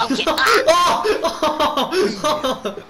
Okay. oh! oh!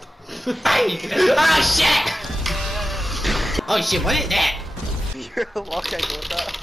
ah shit! Oh shit, what is that? You're walking with that.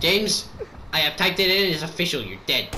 James, I have typed it in, it's official, you're dead.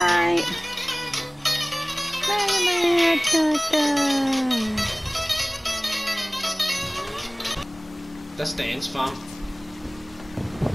Bye. That's the ends farm.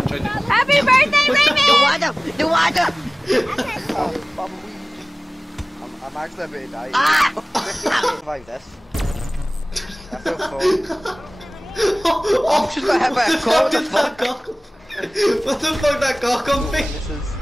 Try to- Happy birthday, baby! The water! The water! I'm weak. I'm, I'm actually to die. Ah! Survive this. I feel full. oh, She's got hit by a what the did go? What the fuck that car come me? This is.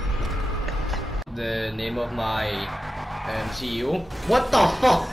The name of my um, CEO. What the fuck?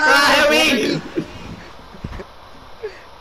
Harry!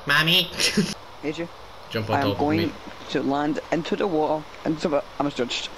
Mommy! AJ? Jump I on am top of going me. to land into the water, into the... I'm misjudged.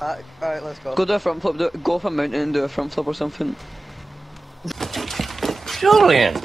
Uh, Alright, let's go. Go do a front flip, do, go off a mountain and do a front flip or something. Julian!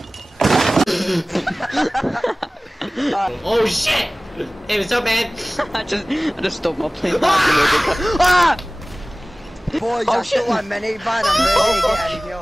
oh shit! Hey, what's up, man? I just, I just stopped my plane. ah! Boys, Oh, I shit. stole a minivan, I'm ready to get in here.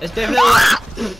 It's definitely.